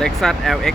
Lexus LX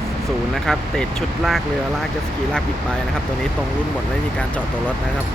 470นะครับติดชุดลากเรือลากเจ็ตสกีลากบิ๊กไบค์นะครับ ตัวนี้ตรงรุ่นหมดไม่มีการเจาะตัวรถนะครับ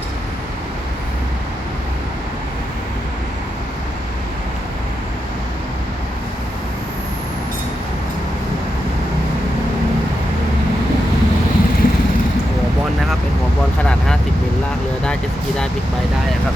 หัวบอลนะครับ เป็นหัวบอลขนาด 50มิลลากเรือได้เจ็ตสกีได้บิ๊กไบค์ได้นะครับ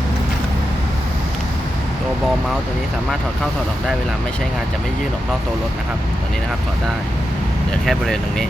บอลเมาส์ตัวนี้สามารถถอดเข้าถอดออกได้เวลาไม่ใช้งานจะไม่ยื่นออกนอกตัวรถนะครับ ตัวนี้นะครับถอดได้เดี๋ยวแค่บริเวณตรงนี้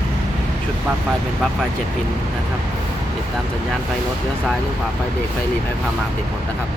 ชุดปลั๊กไฟเป็นปลั๊กไฟ7พินนะครับ ติดตามสัญญาณไฟรถเลี้ยวซ้ายเลี้ยวขวาไฟเบรกไฟหลีไฟพามาติดหมดนะครับ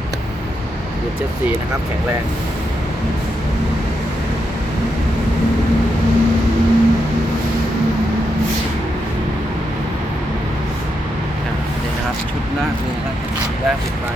เดือดเจ็ดสีนะครับ แข็งแรงอ่านี่นะครับชุดลากเลยนะครับสีแรกปิดไฟ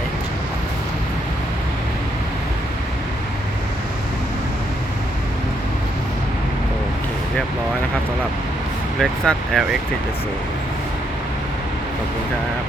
โอ เรียบร้อยนะครับสำหรับ Lexus LX 470ขอบคุณครับ